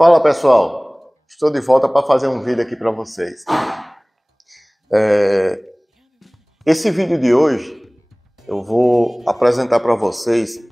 Fala pessoal, estou de volta para fazer um vídeo aqui para vocês. É... Esse vídeo de hoje eu vou apresentar para vocês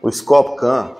o Scopcam,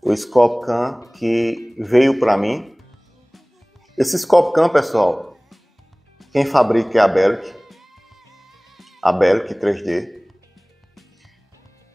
o Scopcam que veio para mim. Esse Scopcam, pessoal, quem fabrica é a Belk, a Belk 3D.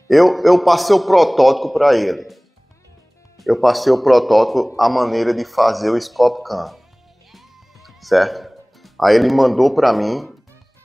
Eu, eu passei o protótipo para ele. Eu passei o protótipo, a maneira de fazer o Scopcam, certo? Aí ele mandou para mim,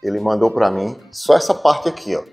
ele mandou para mim só essa parte aqui, ó.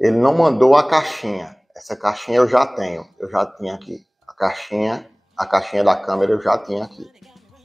Ele não mandou a caixinha. Essa caixinha eu já tenho, eu já tinha aqui. A caixinha, a caixinha da câmera eu já tinha aqui.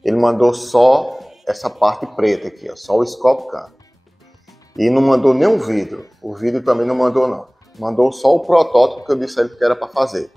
Ele mandou só essa parte preta aqui, ó, só o Scopcam. E não mandou nenhum vidro. O vidro também não mandou não. Mandou só o protótipo que eu disse a ele que era para fazer.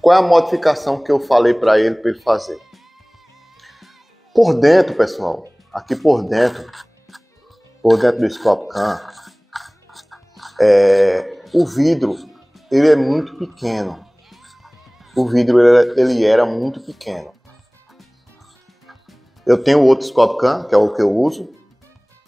Qual é a modificação que eu falei para ele para ele fazer? Por dentro, pessoal, aqui por dentro, por dentro do Scopcam, é, o vidro ele é muito pequeno. O vidro ele, ele era muito pequeno. Eu tenho outro Scopcam, que é o que eu uso,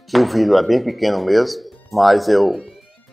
que o vidro é bem pequeno mesmo, mas eu,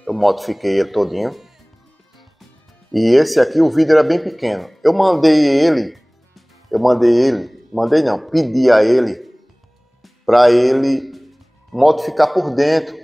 eu modifiquei ele todinho. E esse aqui, o vidro era bem pequeno. Eu mandei ele, eu mandei ele, mandei não, pedi a ele para ele modificar por dentro.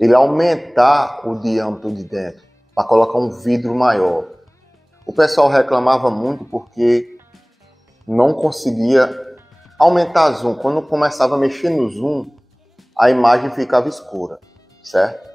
Ele aumentar o diâmetro de dentro, para colocar um vidro maior. O pessoal reclamava muito porque não conseguia aumentar zoom. Quando começava a mexer no zoom, a imagem ficava escura, certo?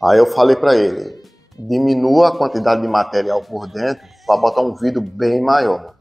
Aí eu falei para ele, diminua a quantidade de material por dentro para botar um vidro bem maior.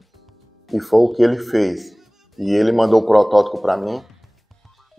E foi o que ele fez. E ele mandou o protótipo para mim.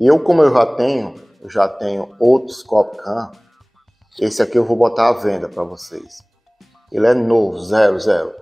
E eu, como eu já tenho, já tenho outro Scopcam, esse aqui eu vou botar à venda para vocês. Ele é novo, zero, zero.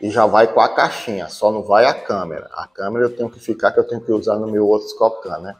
E já vai com a caixinha, só não vai a câmera. A câmera eu tenho que ficar, que eu tenho que usar no meu outro Scopcam, né?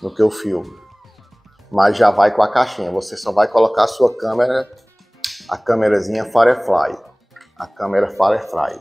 No que eu filmo mas já vai com a caixinha. Você só vai colocar a sua câmera, a câmerazinha Firefly, a câmera Firefly.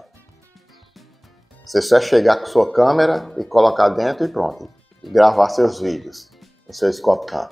Você só chegar com sua câmera e colocar dentro e pronto, e gravar seus vídeos no seu Scopcam.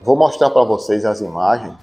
Vou mostrar para vocês as imagens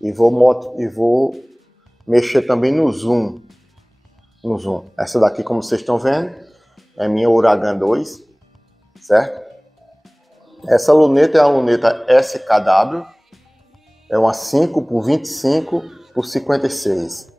e vou, e vou mexer também no zoom. No zoom. Essa daqui, como vocês estão vendo, é minha Uragan 2, certo? Essa luneta é a luneta SKW, é uma 5 por 25 por 56,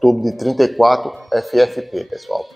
tubo de 34 FFP, pessoal,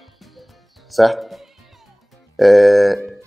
certo? É...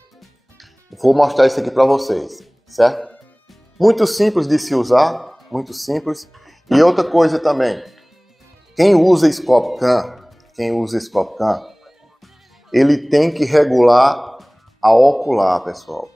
Vou mostrar isso aqui para vocês, certo? Muito simples de se usar, muito simples. E outra coisa também, quem usa Scopcam, quem usa Scopcam, ele tem que regular a ocular, pessoal.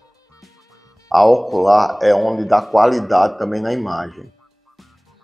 A ocular é onde dá qualidade também na imagem.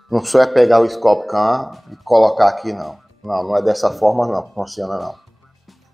Não só é pegar o Scopcam e colocar aqui, não. Não, não é dessa forma não, funciona não.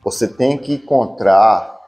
Você tem que encontrar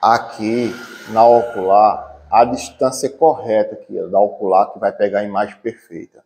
aqui na ocular a distância correta aqui, da ocular que vai pegar a imagem perfeita.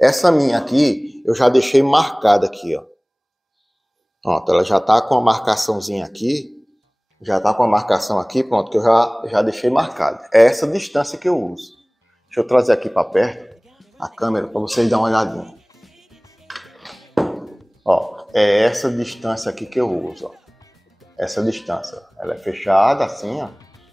Essa minha aqui, eu já deixei marcada aqui, ó. Pronto, ela já tá com a marcaçãozinha aqui, já está com a marcação aqui, pronto, que eu já, já deixei marcado. É essa distância que eu uso. Deixa eu trazer aqui para perto a câmera para vocês darem uma olhadinha. Ó, é essa distância aqui que eu uso, ó. Essa distância. Ela é fechada assim, ó.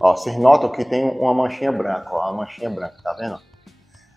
Ó, vocês notam que tem uma manchinha branca, ó, a manchinha branca, tá vendo?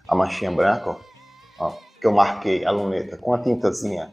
A manchinha branca, ó, ó que eu marquei a luneta com a tintazinha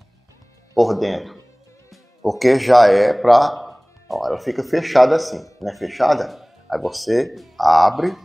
por dentro. Porque já é para Ó, ela fica fechada assim, né? Fechada. Aí você abre,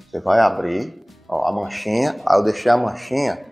você vai abrir, ó, a manchinha. Aí eu deixei a manchinha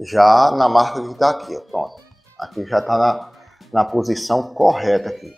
já na marca que está aqui, ó, pronto. Aqui já está na, na posição correta aqui.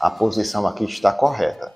A posição aqui está correta.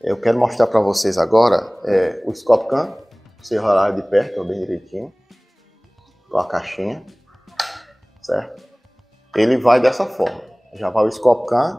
Eu quero mostrar para vocês agora é, o Scopcam. Você rolar de perto, ó, bem direitinho. Com a caixinha, certo? Ele vai dessa forma já vai o Scopcam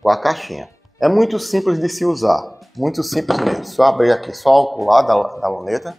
com a caixinha. É muito simples de se usar, muito simples mesmo. Só abrir aqui só o lado da, da luneta.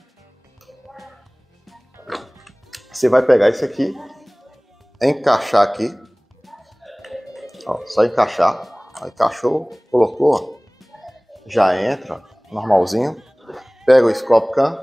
Você vai pegar esse aqui, encaixar aqui. Ó, só encaixar. Aí encaixou, colocou, já entra, normalzinho. Pega o Scope Can,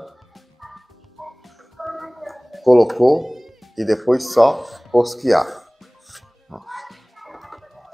colocou e depois só posquear.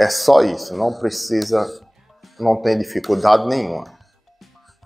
É só isso, não precisa, não tem dificuldade nenhuma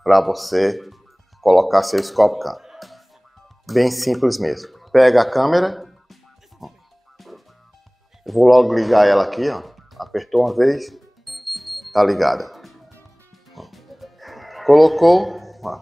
para você colocar seu Scope Can. Bem simples mesmo. Pega a câmera, vou logo ligar ela aqui, ó. Apertou uma vez, tá ligada. Colocou, ó.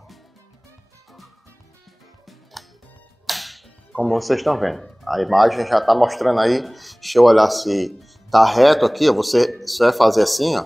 Como vocês estão vendo, a imagem já está mostrando aí. Deixa eu olhar se tá reto aqui, ó. Você só vai fazer assim, ó,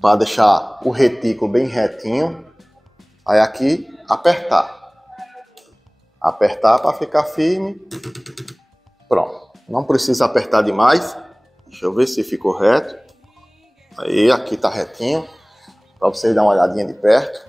para deixar o retículo bem retinho. Aí aqui apertar, apertar para ficar firme. Pronto. Não precisa apertar demais. Deixa eu ver se ficou reto. Aí, aqui tá retinho. Para vocês dar uma olhadinha de perto.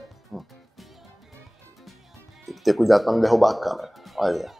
Tem que ter cuidado para não derrubar a câmera. Olha.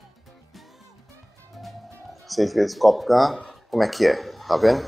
Seis vezes copo can. Como é que é? Tá vendo?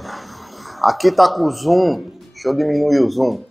Aqui tá com o zoom. Deixa eu diminuir o zoom.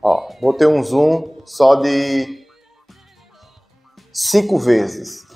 Ó, botei um zoom só de cinco vezes.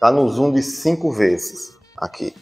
Tá no zoom de cinco vezes aqui.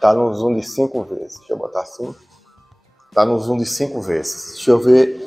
Tá no zoom de cinco vezes. Deixa eu botar assim. Tá no zoom de cinco vezes. Deixa eu ver.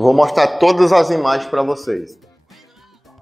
Eu vou mostrar todas as imagens para vocês.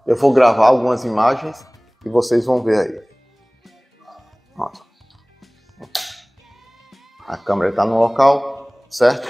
Eu vou gravar algumas imagens e vocês vão ver aí. A câmera está no local, certo?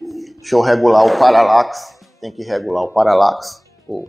Deixa eu regular o paralaxe. Tem que regular o paralaxe, o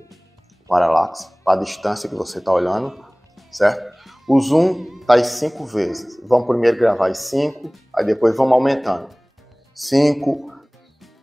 paralaxe para a distância que você está olhando, certo? O zoom está em cinco vezes. Vamos primeiro gravar em cinco, aí depois vamos aumentando. Cinco,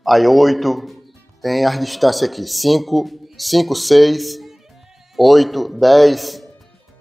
aí oito, tem as distâncias aqui: 5, 5, 6, 8, 10,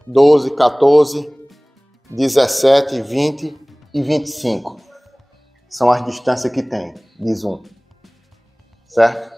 12, 14, 17, 20 e 25. São as distâncias que tem de zoom. Certo?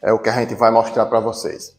É o que a gente vai mostrar para vocês.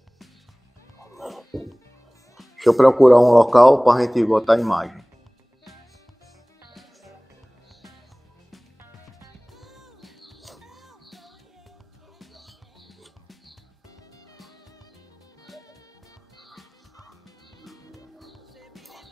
Deixa eu procurar um local para a gente botar a imagem.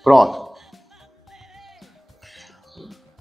Pronto.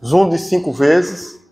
Zoom de cinco vezes.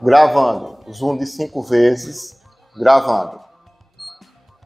Gravando. Zoom de cinco vezes. Gravando.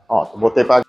Pronto, botei para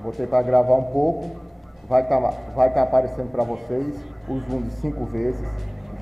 botei para gravar um pouco. Vai estar tá, vai tá aparecendo para vocês o zoom de cinco vezes.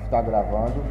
Está gravando.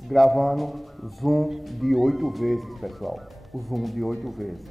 Gravando zoom de oito vezes, pessoal. O zoom de oito vezes.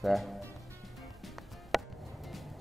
Certo?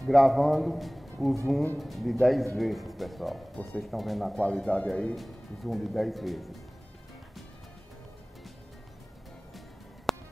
Gravando o zoom de 10 vezes, pessoal. Vocês estão vendo a qualidade aí, zoom de 10 vezes.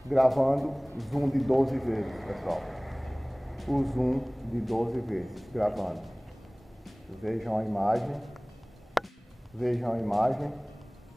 Gravando zoom de 12 vezes, pessoal. O zoom de 12 vezes, gravando. Vejam a imagem. Vejam a imagem.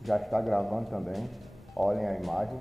Já está gravando também. Olhem a imagem.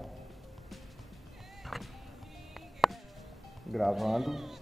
Gravando.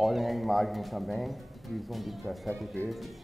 Olhem a imagem também, zoom de 17 vezes.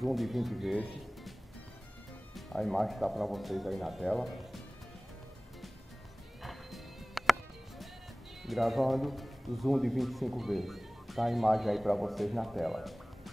Zoom de 20 vezes. A imagem está para vocês aí na tela. Gravando, zoom de 25 vezes. Está a imagem aí para vocês na tela.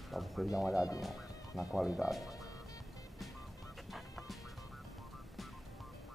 Para vocês darem uma olhadinha na qualidade.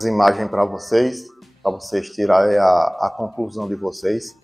Imagem para vocês para vocês tirarem a, a, conclusão de vocês.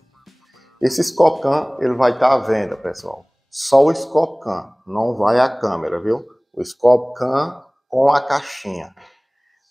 Esse Scopcam, ele vai estar tá à venda, pessoal. Só o Scopcam, não vai a câmera, viu? O Scopcam com a caixinha.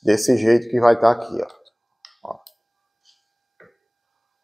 Desse jeito que vai estar tá aqui, ó. ó.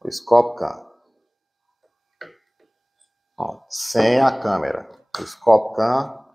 O Scope Cam. Ó, sem a câmera. O Scope Cam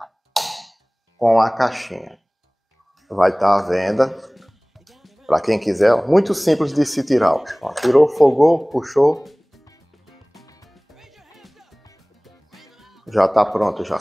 com a caixinha. Vai estar tá à venda. Para quem quiser, muito simples de se tirar. Ó, tirou, fogou, puxou. Já está pronto já.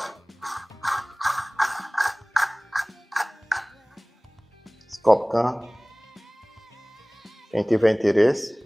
Scopcam. Quem tiver interesse.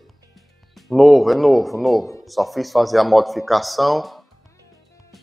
Novo, é novo, novo. Só fiz fazer a modificação.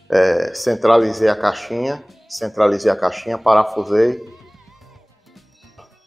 É, centralizei a caixinha. Centralizei a caixinha, parafusei.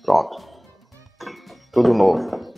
Pronto. Tudo novo.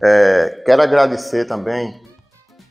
É, quero agradecer também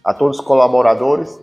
a todos os colaboradores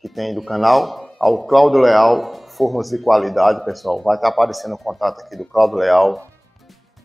que tem do canal, ao Cláudio Leal, Formas de Qualidade, pessoal. Vai estar aparecendo o contato aqui do Cláudio Leal,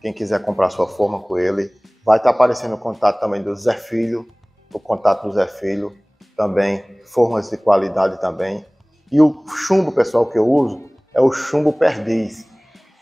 quem quiser comprar sua forma com ele. Vai estar aparecendo o contato também do Zé Filho, o contato do Zé Filho, também, formas de qualidade também. E o chumbo, pessoal, que eu uso é o chumbo perdiz.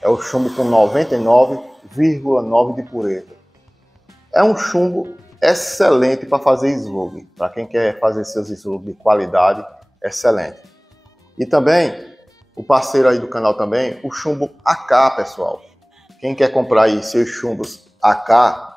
É o chumbo com 99,9 de pureza. É um chumbo excelente para fazer slug. Para quem quer fazer seus slug de qualidade, excelente. E também, o parceiro aí do canal também, o chumbo AK, pessoal. Quem quer comprar aí seus chumbos AK,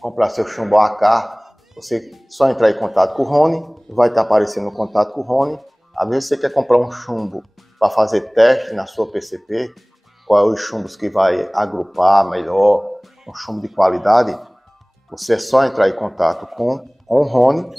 comprar seu chumbo AK, você só entrar em contato com o Rony, vai estar aparecendo o contato com o Rony. Às vezes você quer comprar um chumbo para fazer teste na sua PCP, qual é os chumbos que vai agrupar melhor, um chumbo de qualidade, você é só entrar em contato com, com o Rony,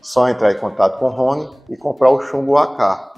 só entrar em contato com o Rony e comprar o chumbo AK.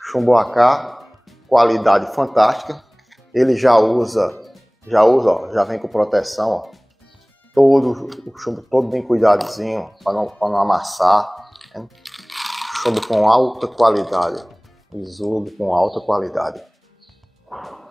Chumbo AK, qualidade fantástica. Ele já usa, já usa, ó, já vem com proteção, ó. Todo o chumbo todo bem cuidadinho para não, não amassar. Né? Chumbo com alta qualidade. Slug com alta qualidade.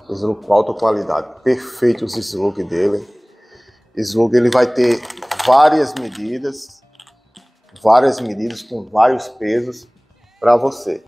Slug com alta qualidade. Perfeito os slug dele. Slug ele vai ter várias medidas, várias medidas com vários pesos para você.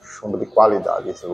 Chumbo de qualidade esse.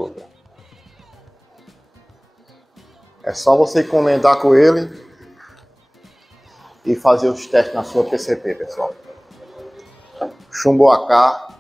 É só você encomendar com ele e fazer os testes na sua PCP, pessoal. Chumbo AK,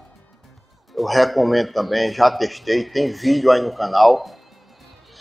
eu recomendo também, já testei, tem vídeo aí no canal.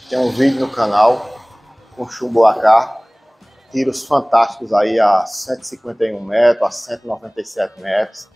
Tem um vídeo no canal com chumbo AK tiros fantásticos aí a 151 metros, a 197 metros,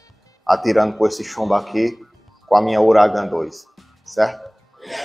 atirando com esse chumbo aqui, com a minha Uragan 2, certo?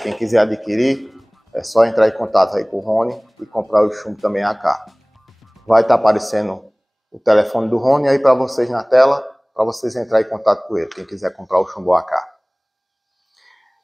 Quem quiser adquirir, é só entrar em contato aí com o Rony e comprar o chumbo também AK. Vai estar tá aparecendo o telefone do Rony aí para vocês na tela, para vocês entrar em contato com ele, quem quiser comprar o chumbo AK.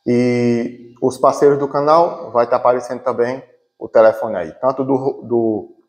E os parceiros do canal, vai estar tá aparecendo também o telefone aí, tanto do, do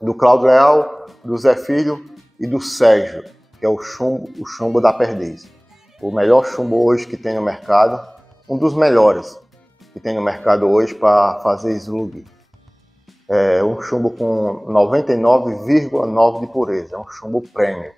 do Cláudio Leal, do Zé Filho e do Sérgio, que é o chumbo, o chumbo da perdiz. O melhor chumbo hoje que tem no mercado, um dos melhores que tem no mercado hoje para fazer slug. É um chumbo com 99,9 de pureza, é um chumbo premium,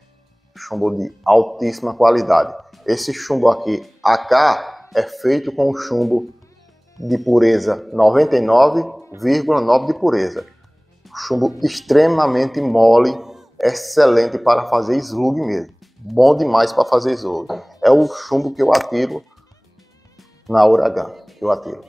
chumbo de altíssima qualidade. Esse chumbo aqui, AK, é feito com um chumbo de pureza 99,9 de pureza chumbo extremamente mole, excelente para fazer slug mesmo. Bom demais para fazer slug. É o chumbo que eu atiro na Uragan, que eu atiro.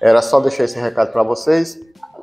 Era só deixar esse recado para vocês,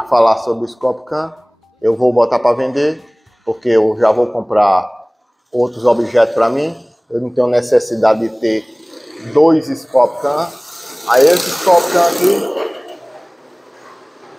falar sobre o Scopcan. Eu vou botar para vender, porque eu já vou comprar outros objetos para mim. Eu não tenho necessidade de ter dois Scopcan. Aí esse Scopcan aqui,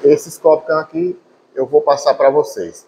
esse Scopcan aqui eu vou passar para vocês.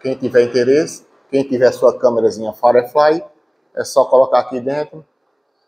Quem tiver interesse, quem tiver sua câmerazinha Firefly, é só colocar aqui dentro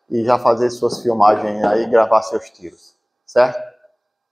e já fazer suas filmagens aí, gravar seus tiros, certo?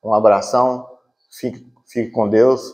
Um abração, fique, fique com Deus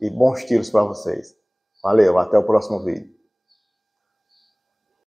e bons tiros para vocês. Valeu, até o próximo vídeo.